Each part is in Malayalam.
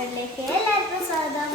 വേൾഡിലേക്ക് എല്ലാവർക്കും സ്വാഗതം.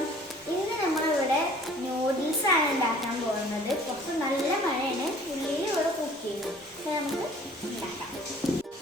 ഇന്ന് നമ്മളിവിടെ നൂഡിൽസ് ആണ് ഉണ്ടാക്കാൻ പോകുന്നത്. കുറച്ച് നല്ല മഴയാണ്. ഉള്ളിൽ ഇവിടെ കുക്ക് ചെയ്യുന്നു നമുക്ക് ഉണ്ടാക്കാം.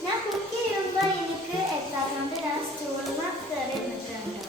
ഞാൻ കുക്ക് ചെയ്യുമ്പോൾ എനിക്ക് എത്താറുണ്ട് ഞാൻ സ്റ്റൂളിൽ കയറി നിൽക്കുന്നുണ്ട്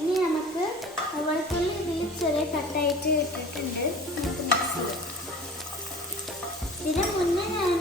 ഇനി നമുക്ക് വെളുത്തുള്ളി ഇതിൽ ചെറിയ കട്ടായിട്ട് ഇട്ടിട്ടുണ്ട്. നമുക്ക് മിക്സ് ചെയ്യാം. ഇതിന് മുന്നേ ഞാൻ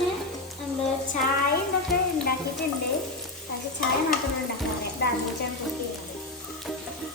എന്താ ചായ ഇതൊക്കെ ഉണ്ടാക്കിയിട്ടുണ്ട്? പക്ഷെ ചായ മാത്രമേ ഉണ്ടാക്കാറ് ഇത് ആദ്യമായിട്ടാണ് കുക്ക് ചെയ്യുന്നത്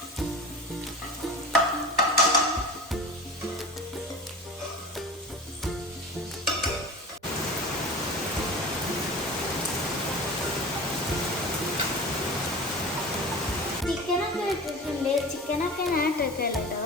ചിക്കനൊക്കെ ഇട്ടിട്ടുണ്ട് ചിക്കനൊക്കെ ഞാൻ ഇട്ടിട്ടില്ല കേട്ടോ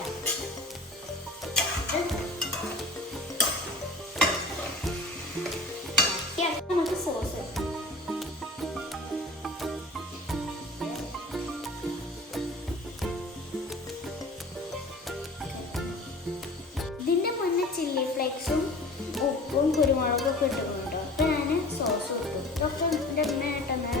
ഉപ്പും ഇട്ടിട്ടുണ്ട് ഒക്കെ ഇട്ടിട്ടുണ്ടോ. അപ്പൊ ഞാൻ സോസ് കൊടുത്തു. ഇതൊക്കെ എന്റെ ഉമ്മയായിട്ടെന്നാൽ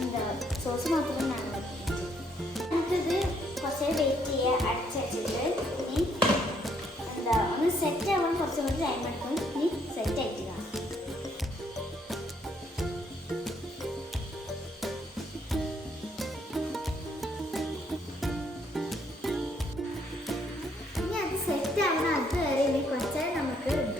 എന്താ സോസ് മാത്രം ഞാൻ നമുക്കിത് കുറച്ച് വെയിറ്റ് ചെയ്യുക അടച്ചടിച്ചിട്ട്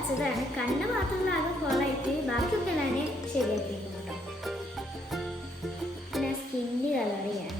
വരച്ചതാണ് കണ്ണ് മാത്രം ആകെ കോളായിട്ട് ബാക്കിയൊക്കെ ഞാൻ ശരിയാക്കിയിരുന്നു കേട്ടോ പിന്നെ സ്കിന്ന് കളർ ചെയ്യാണ്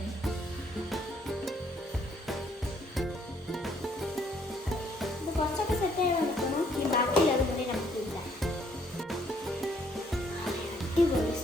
കുറച്ചൊക്കെ സെറ്റ് ആയി ഈ ബാക്കിയുള്ളത് കൂടി നമുക്ക് ഇല്ല അടിപൊളി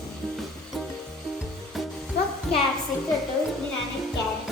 അപ്പോൾ ക്യാപ്സിക്കം ഇട്ടു. ഇനി ഞാൻ ക്യാരറ്റ്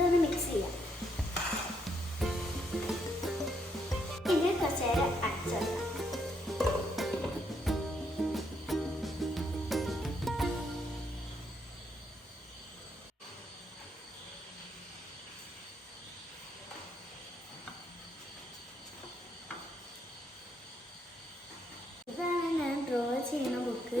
ചെയ്യുന്ന ബുക്ക്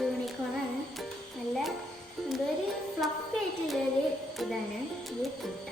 യൂണിക്കോണാണ് നല്ല എന്തോ ഒരു ഫ്ലഫ് ആയിട്ടുള്ളൊരു ഇതാണ് ഈ കൂട്ട.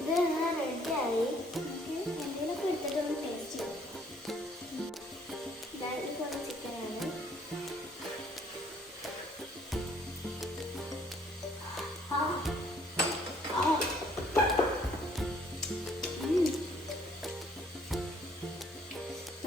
ഇത് റെഡിയായി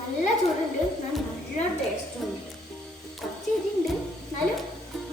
നല്ല ചൂടുണ്ട്. നല്ല ടേസ്റ്റും ഉണ്ട്. കുറച്ച് ഇതുണ്ട്. എന്നാലും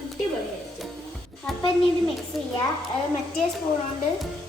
അടിപൊളിയായിരിക്കും അപ്പം ഇനി ഇത് മിക്സ് ചെയ്യുക അത് മറ്റേ സ്പൂൺ കൊണ്ട്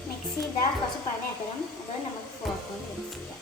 മിക്സ് ചെയ്താൽ കുറച്ച് പണിയാക്കണം അത് നമുക്ക് ഫോർക്ക് കൊണ്ട് മിക്സ് ചെയ്യാം.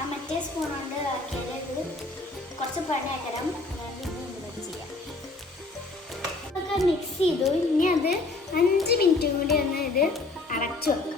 ആ മറ്റേ സ്പൂൺ കൊണ്ട് ആക്കിയാൽ ഇത് കുറച്ച് പണിയാക്കണം ഒക്കെ മിക്സ് ചെയ്തു. ഇനി അത് അഞ്ച് മിനിറ്റും കൂടി ഒന്ന് ഇത് അടച്ചു വെക്കാം.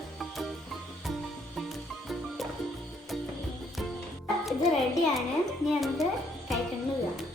ഇത് റെഡിയാണ് ഇനി നമുക്ക് കഴിക്കുന്നതാണ്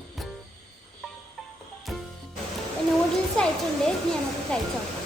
നൂഡിൽസ് ആയിട്ടുണ്ട്. ഇനി നമുക്ക് കഴിച്ചു നോക്കാം.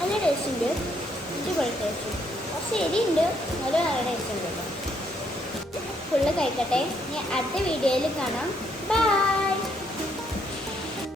നല്ല ടേസ്റ്റ് ഉണ്ട്. ഇത് കുറച്ച് എരിയുണ്ട് ഓരോ ടേസ്റ്റ് ഉണ്ട് ഫുള്ള് കഴിക്കട്ടെ. ഇനി അടുത്ത വീഡിയോയിൽ കാണാം. ബൈ